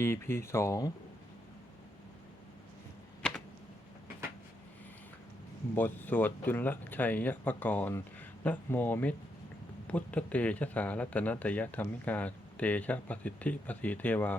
EP สองบทสวดจุลชัยยปกรณ์นะโมมิตร พุทธเตชะสารัตนตยธรรมิกา เตชะประสิทธิประสีเทวา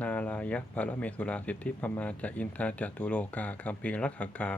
นาลายะปรเมสุราสิทธิปมาจะอินทาจตุโลกาคัมพีรักขกา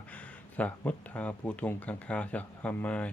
สามุตทาภูทุงคังคาจะธรรมาย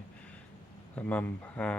สมัมพา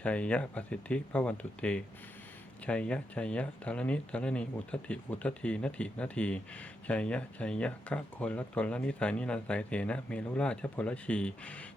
ชัยยะประสิทธิพระวันตุเต ชัยยะชัยยะธารณิธารณีอุทธติอุทธีนาทีนาทีชัยยะชัยยะคะคนละตนละนิสัยนิรันสายเสนะเมรุราชพลชี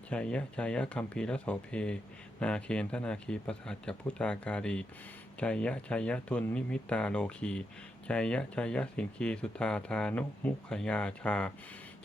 ชัยยะชัยยะคัมภีระโสเพ นาเคนธนาคีประสาทจัพุตาการีชัยยะชัยยะทุนนิมิตาโลคีชัยยะชัยยะสิงคีสุธาธานุมุขยาชา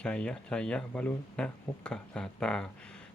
ชัยยะชัยยะวรุณมุขสาตา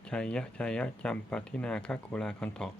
ชัยยะชัยยะจำปทินาคกุลาคันทอก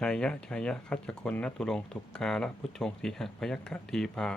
ชัยยะชัยยะคัจคนนตุรงตุกาละพุทธงสีหะพยัคฆทีปา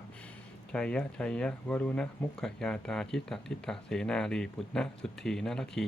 ชัยยะชัยยะวรุณะมุขยาตาชิตาทิตาเสนารีปุณณสุทธีนรคี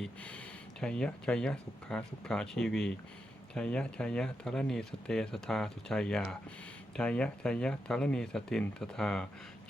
ชัยยะชัยยะสุขาสุขาชีวีชัยยะชัยยะธรณีสเตสทาสุชัยยาชัยยะชัยยะธรณีสตินสทา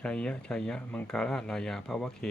ชัยยะชัยยะมังกราลายาภวะเค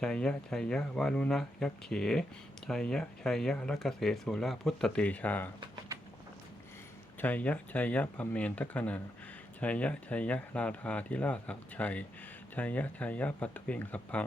ชัยยะชัยยะวารุณะยักเขชัยยะชัยยะรักเสสุราพุทธเตชา ชัยยะชัยยะพเมนทคณาชัยยะชัยยะราธาธิราชชัยชัยยะชัยยะปัตตเวงสัพพัง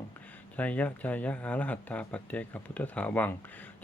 ชัยยะชัยยะอารหัตตาปัจเจกพุทธสาวัง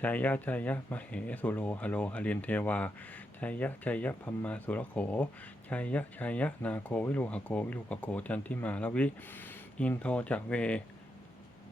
ชัยยะชัยยะมเหสุโลหโลหรินเทวาชัยยะชัยยะพัมมาสุรโขชัยยะชัยยะนาโควิรูหโกวิรูปโกจันทิมาลวิอินโทจะเว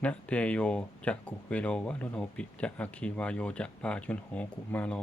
นะเตโยจะกุเวโลวะโลโนปิจะอาคีวายโยจะปาชุนโหกุมาโล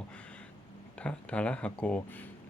ทะตาละหะโก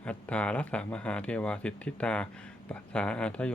อัตตารัสามหาเทวาสิทธิตาปัสสาอาทโย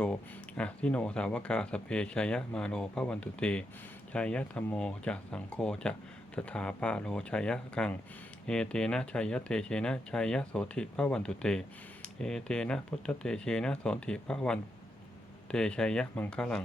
อะทิโนสาวกาสเพชยะมาโลพระวันตุเตชัยยะธรรมโมจะสังโฆจะสถาปาโลชัยยะกัง เอเตนะชัยยะเตเชนะชัยยะโสธิพระวันตุเต เอเตนะพุทธเตเชนะโสธิพระวันเตชัยยะมังคลัง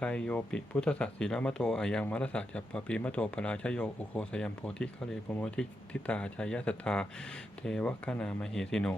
ชัยโยปิพุทธสัสสีรมโตอายังมรสสะจัปปปีมโตปราชโยอุโคสยัมโพธิคะเลปโมทิทิตาชัยยะสัทธาเทวคณามเหสิโน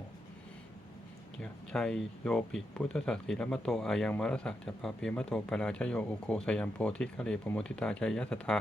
ชัยโยปิพุทธสัสสีรมโตอายังมรสสะจัปปาเปมโตปราชโยอุโคสยัมโพธิคะเลปโมทิตาชัยยะสัทธา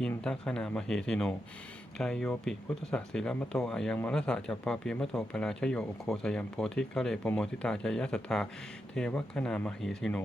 อินทคณามเหสิโนชัยโยปิพุทธสัสสีรมโตอายังมรสะจัปปาเปมโตปราชโยอุโคสยัมโพธิคะเลปโมทิตาชัยยะสัทธาเทวคณามเหสิโน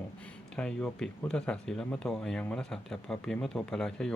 ชัยโยปิพุทธสัสสีรมโตอายังมรสสะจัปปาเปมโตปราชโย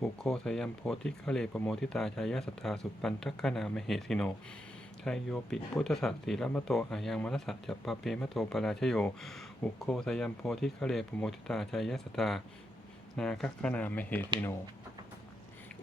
อุโคสยัมโพธิคะเลปโมทิตาชัยยะสัทธาสุปันทัคณามเหสิโนชัยโยปิพุทธสัตสีรมโตอายังมรสสะจัปปาเปมโตปราชโย อุโคสยัมโพธิคะเลปโมทิตาชัยยะสตานาคคณามเหสิโน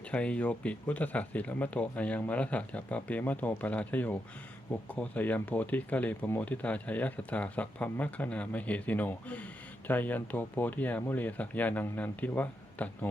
ชัยโยปิพุทธสัตสีรมโตอายังมรสสะจัปปาเปมโตปราชโยอุโคสยัมโพธิคะเลปโมทิตาชัยยะสตาสัพพัมมคณามเหสิโน ชัยยันโตโพธิยามุเลสักยานังนันทิวะตัตโน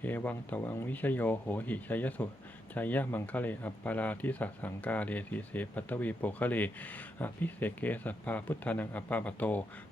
เอวังตวังวิชโยโหหิชัยสุชัยยะมังคะเลอัปปาราทิสัสังกาเลสีเสปัตวีโปคะเลอภิเสกเกสัพพาพุทธานังอัปปาปโต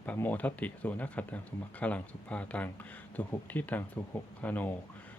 ปโมทัติสุนัขขตังสุมัคลังสุภาตัง สุหุทิตังสุหุคาโน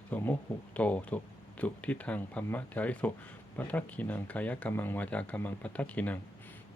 สุมุหุโตสุสุทิทังพัมมะจาริสุปัตตขีนังกายกรรมังวาจากรรมังปัตตขีนัง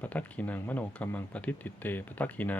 ปทักขินังมโนกรรมังปฏิติเตปทักขินา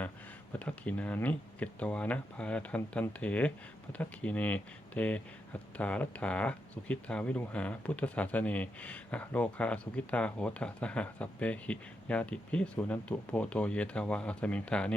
ปทักขินานิเกตวานะพาทันตันเถปทักขิเน เตอัตถารัตถาสุขิตาวิรุหา พุทธศาสเนอะโลคาสุขิตาโหทะสหสัพเปหิยาติพิสุนันตุโพโตเยทาวาอสมิงธาเน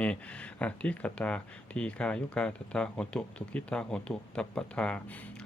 อะทิกตาทีคายุกาตตาโหตุสุขิตาโหตุตัปปทา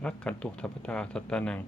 รักขันตุสัพพตาสัตตานัง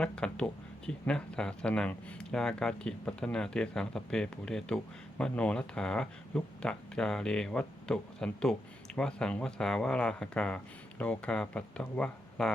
รักขันตุ จินะสาสนัง ยากาจิปัตนาเตสังสเปปุเรตุ มโนรัฐายุคตะจาเลวัตตุสันตุวสังวสาวาราหกา โลกาปัตตวะลา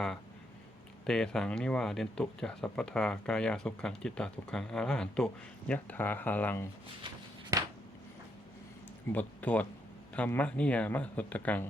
เตสังนิวาเดนตุจะสัพพทากายาสุขังจิตตาสุขังอาหันตุยะถาหาลัง บทสวดธรรมนิยามสุตตกัง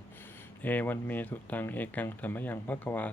เอวันเมสุตังเอกังธรรมยังภะกวา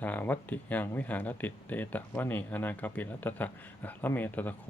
ตาวัตติยังวิหารติเตตะวะเนอนาคาปิรัตตะอะละเมตตะโข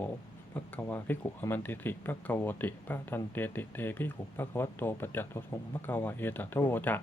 ปักกวาภิกุอมันติสิปักกวโวติปะทันเตติเตภิกขุปักวัตโตปัจจัตโตสงปักกวาเอตตะโวจะ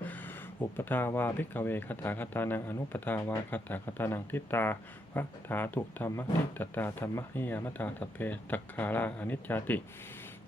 อุปทาวาภิกเวคตาคตานังอนุปทาวาคตาคตานังทิตาพระถาตุธรรมทิตตาธรรมะนิยามตาสเพตักขาราอนิจจติ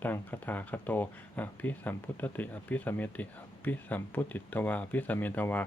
ตังคาถาคโตอภิสัมพุทธติอภิสมเมติอภิสัมพุทติตวาอภิสมเมตวา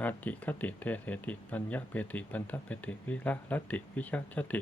อาจิคติเทเสติ ปัญญาเปติปันทะเปติวิระลติ วิชาชติ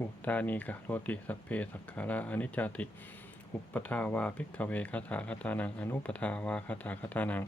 อุตานีกะโรติสพเพสักขาราอนิจจติ อุปทาวาภิกขเวคาถาคาตานัง อนุปทาวาคาถาคาตานัง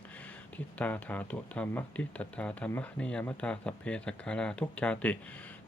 ทิตาถาตุธรรมะทิตตาธรรมะนิยมตาสัพเพสักขาราทุกจาติ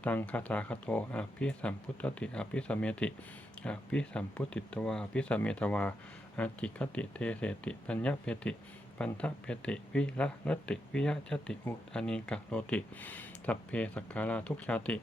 ตังคาถาคาโตอภิสัมพุทธติอภิสมเมติอภิสัมพุทติตวาอภิสมเมตวาอาจิคติเทเสติ ปัญญาเปติ ปันทะเปติวิละรติวิยะชติอุตานีกะโรติ สัพเพสักขาราทุกชาติ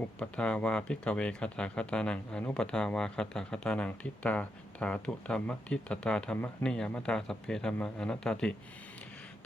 อุปทาวาภิกเวคาถาคตานัง อนุปทาวาคาถาคตานังทิตาถาตุธรรมะทิตตาธรรมะนิยมตาสัพเพธรรมะอนัตตาติ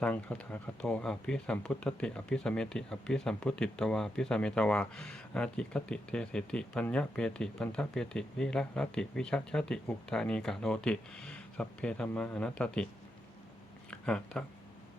ตังคาถาคโตอภิสัมพุทธติอภิสมเมติอภิสัมพุทติตวาอภิสมเมตวา อาจิคติเทเสติ ปัญญาเปติ ปันทะเปติ วิระรติ วิชาชาติ อุตานีกะโรติ สัพเพธรรมะอนัตติ อะตะ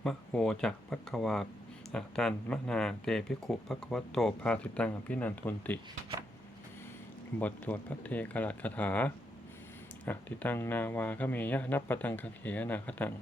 มะโวจักปัคควาอะตันมะนาเตภิขุปัควัตโตภาสิตังอภินันทุนติ บทสวดพระเทกรัตคาถาอะติตังนาวาคเมยะนับปะตังคเขนาคตัง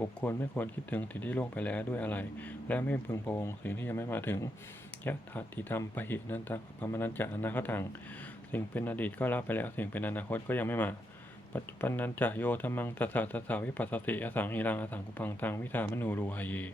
บุคคลไม่ควรคิดถึงสิ่งที่ล่วงไปแล้วด้วยอะไร และไม่พึงพะวงสิ่งที่ยังไม่มาถึงยะถาติธรรมปะหินันตังปะมนันจะอนาคตังสิ่งเป็นอดีตก็ละไปแล้ว สิ่งเป็นอนาคตก็ยังไม่มา ปัจจุบันนั้นจะโยธรรมังตัสสะตัสสะวิปัสสติอสังหิรังอสังกุปังตังวิธามนูรูหายี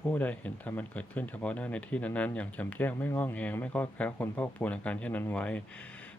ผู้ใดเห็นธรรมมันเกิดขึ้นเฉพาะหน้าในที่นั้นๆ อย่างแจ่มแจ้งไม่งองแงงไม่ข้อแคล้วคนพอกพูนอาการเช่นนั้นไว้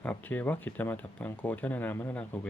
อับเชวะกิจจะมาจับปังโกเชนานามนรังสุเว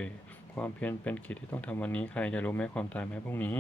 ความเพียรเป็นกิจที่ต้องทำวันนี้ใครจะรู้ไหมความตายไหมพรุ่งนี้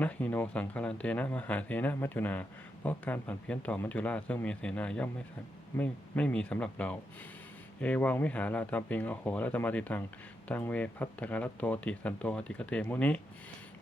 นะฮิโนสังคารันเตนะมหาเทนะมัจจุนา เพราะการผ่านเพี้ยนต่อมัจจุราชซึ่งมีเสนาย่อมไม่ไม่ไม่ไม่มีสำหรับเรา เอวังวิหาราตาเปงอโหและตมาติตัง ตังเวพัตตการตโตติสันโตติกเตมุนิ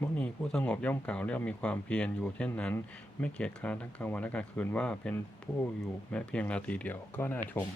มุนีผู้สงบย่อมกล่าวเรื่องมีความเพียรอยู่เช่นนั้น ไม่เกียจคร้านทั้งกลางวันและกลางคืนว่าเป็นผู้อยู่แม้เพียงราตรีเดียวก็น่าชม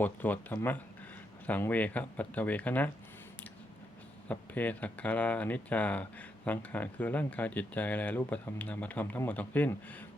บทสวดธรรมะ สังเวคะปัจจเวคณะสัพเพสักขาราอนิจจา สังขารคือร่างกายจิตใจและรูปธรรมนามธรรมทั้งหมดทั้งสิ้น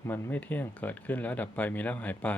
มันไม่เที่ยงเกิดขึ้นแล้วดับไปมีแล้วหายไป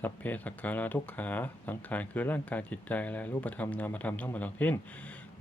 สัพเพสักขาราทุกขาสังขารคือร่างกายจิตใจและรูปธรรมนามธรรมทั้งหมดทั้งสิ้น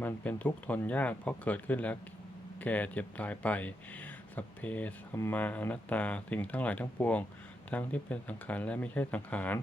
มันเป็นทุกข์ทนยากเพราะเกิดขึ้นแล้วแก่เจ็บตายไป สัพเพสัมมาอนัตตาสิ่งทั้งหลายทั้งปวง ทั้งที่เป็นสังขารและไม่ใช่สังขาร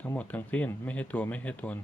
ทั้งหมดทั้งสิ้นไม่ใช่ตัวไม่ใช่ตน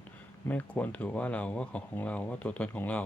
ไม่ควรถือว่าเราว่าของของเราว่าตัวตนของเรา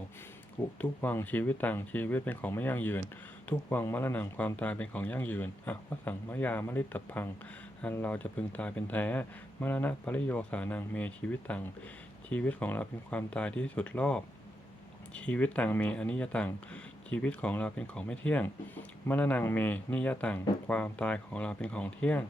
อุทุกวังชีวิตต่างชีวิตเป็นของไม่ยั่งยืน ทุกวังมรณะความตายเป็นของยั่งยืนอะวสังมยามริตตพัง อันเราจะพึงตายเป็นแท้ มรณะปริโยสานังเมชีวิตต่างชีวิตของเราเป็นความตายที่สุดรอบ ชีวิตต่างเมอนิยต่างชีวิตของเราเป็นของไม่เที่ยง มรณะเมนิยต่างความตายของเราเป็นของเที่ยง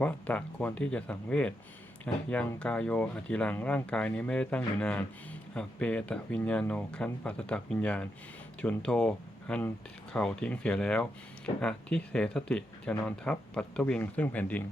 วะตะควรที่จะสังเวชยังกายโยอธิรังร่างกายนี้ไม่ได้ตั้งอยู่นานอเปตะวิญญาโนคันปัสตักวิญญาณ ฉุนโทหันเข่าทิ้งเสียแล้ว อะที่เสสติจะนอนทับปัตตวิงซึ่งแผ่นดิน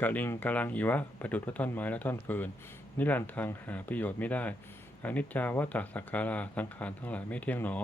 กะลิงกะลังอีวะประดุดว่าท่อนไม้และท่อนฟืนนิรันทางหาประโยชน์ไม่ได้อนิจจาวตาสักการาสังขารทั้งหลายไม่เที่ยงหนอ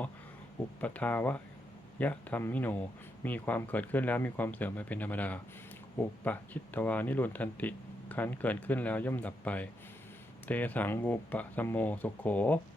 อุปทาวะยะธรรมมิโน มีความเกิดขึ้นแล้วมีความเสื่อมไปเป็นธรรมดา อุปชิตตวานิรุนทันติขันเกิดขึ้นแล้วย่อมดับไป เตสังบูปะสมโมสุขโข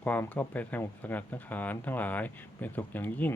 ความเข้าไปสงบสงัดสังขารทั้งหลายเป็นสุขอย่างยิ่ง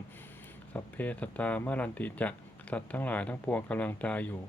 สัพเพสตตามารันติจะสัตว์ทั้งหลายทั้งปวงกำลังตายอยู่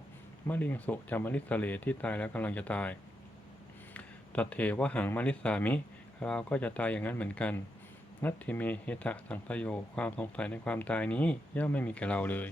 มะลิงสุจามลิสเลที่ตายแล้วกำลังจะตายตัดเทวหังมลิสามิ เราก็จะตายอย่างนั้นเหมือนกัน นัตถิเมเหตะสังตโย ความสงสัยในความตายนี้ย่อมไม่มีแก่เราเลย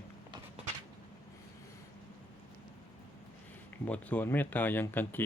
บทสวดเมตตายังกันจิ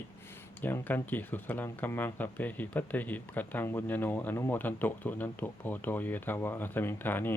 ยังกันจิสุสลังกัมมังสเพหิพัตเตหิกตังบุญญโน อนุโมทันโตสุนันโตโพโตเยทาวะอาสมิงฐานี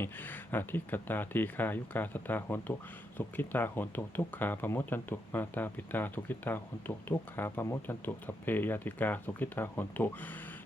อาทิกตาทีคายุกาสตาโหนตุสุขิตาโหนตุทุกขาปมุจจันตุมาตาปิตาสุขิตาโหนตุทุกขาปมุจจันตุสเพยาติกาสุขิตาโหนตุ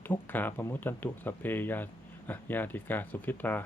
ทุกขาปมุจจันตุสเพยาอยาติกาสุขิตา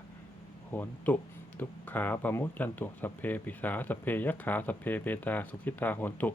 โหนตุทุกขาปมุจจันตุสเพปิสาสเพยขาสเพเปตาสุขิตาโหนตุ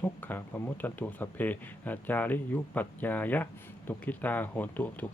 ทุกขาปมุจจันตุสเพ อาจาริยุปัจจายะทุกขิตาโหนตุทุก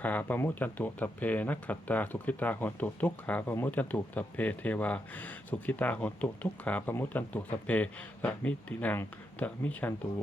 ขาปมุจจันตุสเพนักขัตตาสุขิตาโหนตุทุกขาปมุจจันตุสเพเทวา สุขิตาโหนตุทุกขาปมุจจันตุสเพสมิตินังสมิชันตุโว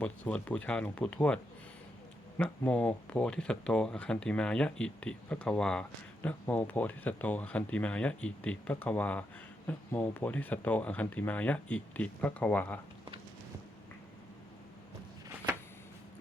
บทสวดบูชาหลวงปู่ทวดนะโมโพธิสัตโตอคันติมายะอิติภควานะโมโพธิสัตโตอคันติมายะอิติภควานะโมโพธิสัตโตอคันติมายะอิติภควา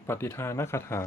ปฏิทานคาถา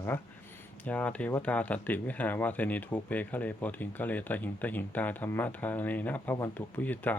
ยาเทวตาสติวิหาวาเสนีทูเปคะเลโปทิงกะเลตะหิงตะหิงตาธรรมะทาเนนะพระวันตุพุยิตา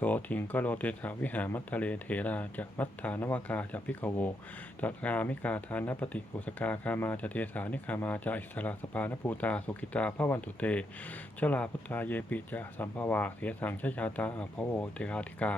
โสถิงกโลเตถาวิหามัทะเลเถราจะมัทธานวากาจะพิกโวตักามิกาทานนปฏิอุสกาคามาจะเทสานิคามาจะอิสราสปานภูตาสุกิตาพระวันตุเตชลาพุทธาเยปิจะสัมภวาเสสังชชาตาอภโวเตกาธิกา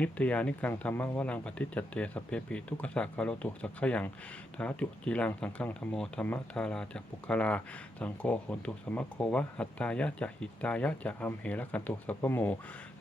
นิตยานิกังธรรมวลังปฏิจจเตสเพปิทุกสักกะโลตุสักขยังท้าจุจีรังสังฆังธรรมโมธรรมทาราจะปุคลา สังโฆโหนตุสมะโควะหัตตายะจะหิตายะจะอัมเหระกันตุสัพโม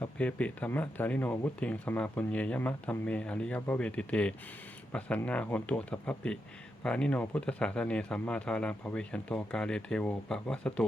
สัพเพปิธรรมะจาริโนวุติงสมาปุญเยยมะธรรมเมอริยบเวติเตปัสสันนาโหนตุสัพพปิปานิโนพุทธศาสเนสัมมาทารังภเวชันโตกาเลเทโวปะวัสตุ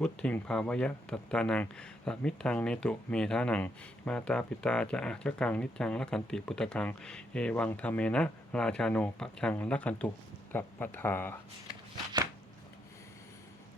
วุติงภาวยะตัตตานังสัมมิทังเนตุเมธานัง มาตาปิตาจะอาจกังนิจังละกันติปุตตกัง เอวังธรรมเมนะ ราชาโนปะชังละกันตุสัพปทา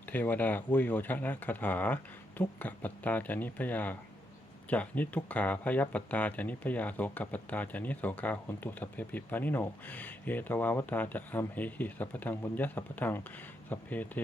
เทวดาอุยโยชนะคาถา ทุกขปัตตาจานิพยา จะนิทุกขาพยปัตตาจานิพยาโสกปัตตาจานิโสกาหนตุสัพเพปิปานิโน เอตวาวตาจะอัมเหหิสัพพทังบุญญสัพพทังสัพเพเท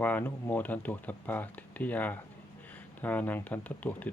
วานุโมทันตุสัพปาทิทิยาทานังทันตตุติ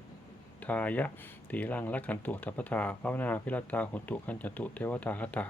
ทายะตีรังละกันตุสัพพทาภาวนาพิรตาหนตุขันจตุเทวตาคตา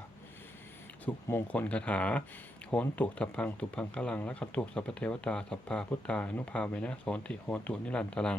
สุมงคลคาถาโหนตุสัพพังตุพังกลังและกันตุสัพเทวตาสัพพาพุทธานุภาเวนะโสนติโหนตุนิรันตรัง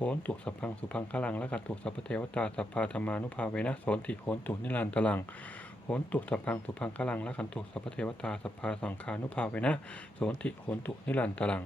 หนตุสัพพังสุพังคลังละกันตุสัพเทวตาสัพพาธรรมานุภาเวนะโสนติโหนตุนิรันตรังโหนตุสัพพังสุพังคลังละกันตุสัพเทวตาสัพพาสังฆานุภาเวนะโสนติโหนตุนิรันตรัง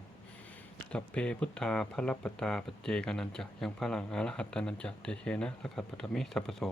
สัพเพพุทธาพระปตาปัจเจกนันจะยังพลังอรหัตตานันจะเตเชนะละขัดปฐมิสัพโส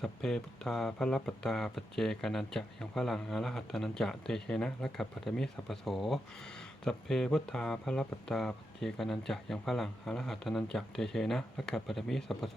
สัพเพพุทธาพระปตาปัจเจกนันจะยังพลังอรหัตตานันจะเตเชนะละขัดปฐมิสัพโส สัพเพพุทธาพระปตาปเจกานันจะยังพระหลังอรหัตนันจะเตเชนะละขัดปฐมิสัพโส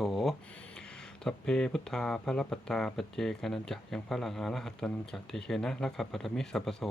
สัพเพพุทธาพระปตาปเจกานันจะยังพระหลังอรหัตนันจะเตเชนะละขัดปฐมิสัพโส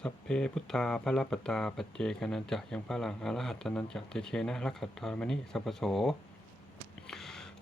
สัพเพพุทธาพระปตาปเจกานันจะยังพระหลังอรหัตนันจะเตเชนะละขัดธรมนิสัพโส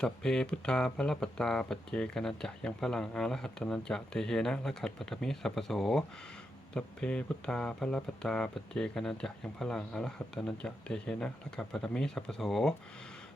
สัพเพพุทธาพระปตาปัจเจกนันจะยังพลังอรหัตนันจะเตเชนะละขัดปฐมิสัพโส สัพเพพุทธาพระปตาปัจเจกนันจะยังพลังอรหัตตานันจะเตเชนะละขัดปฐมิสัพโส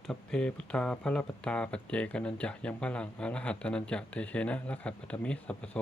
สัพเพพุทธาพระปตาปัจเจกนันจะยังพลังอรหัตตานันจะเตเชนะละขัดปฐมิสัพโส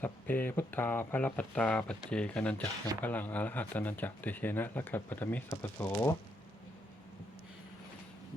สัพเพพุทธาพระปตาปัจเจกนันจะยังพลังอรหัตตานันจะเตเชนะละขัดปฐมิสัพโส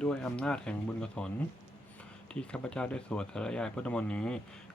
ด้วยอำนาจแห่งบุญกุศล ที่ข้าพเจ้าได้สวดสารยายพุทธมนต์นี้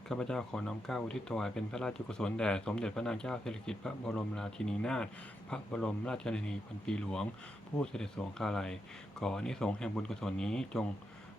ข้าพเจ้าขอน้อมเกล้าอุทิศถวายเป็นพระราชกุศลแด่สมเด็จพระนางเจ้าสิริกิติ์พระบรมราชินีนาถ พระบรมราชชนนีพันปีหลวง ผู้เสด็จสวงคาลัย ขออนิสงส์แห่งบุญกุศลนี้จง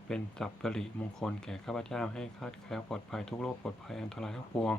เป็นสัพพริมงคลแก่ข้าพเจ้าให้คาดแคล้วปลอดภัยทุกโรคปลอดภัยอันตรายทั้งปวง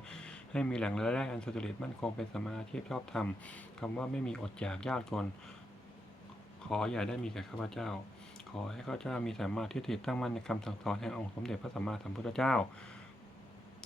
ให้มีแหล่งรายได้อันสุจริตมั่นคงเป็นสมาอาชีพชอบธรรมคำว่าไม่มีอดอยากยากจนขออย่าได้มีแก่ข้าพเจ้า ขอให้ข้าเจ้ามีสัมมาทิฏฐิตั้งมั่นในคำสั่งสอนแห่งองค์สมเด็จพระสัมมาสัมพุทธเจ้า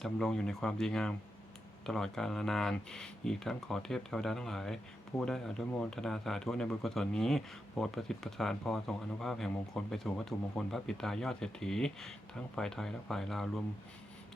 ดำรงอยู่ในความดีงามตลอดกาลนาน อีกทั้งขอเทพเทวดาทั้งหลาย ผู้ได้อนุโมทนาสาธุในบุญกุศลนี้ โปรดประสิทธิ์ประสานพรส่งอนุภาพแห่งมงคลไปสู่วัตถุมงคลพระปิตายอดเศรษฐี ทั้งฝ่ายไทยและฝ่ายลาวรวม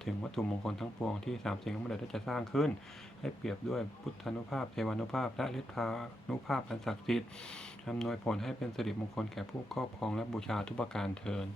ถึงวัตถุมงคลทั้งปวงที่สามสิ่งทั้งหมดได้จะสร้างขึ้น ให้เปรียบด้วยพุทธานุภาพเทวานุภาพ และฤทธานุภาพอันศักดิ์สิทธิ์ อำนวยผลให้เป็นสิริมงคลแก่ผู้ครอบครองและบูชาทุกประการเทิน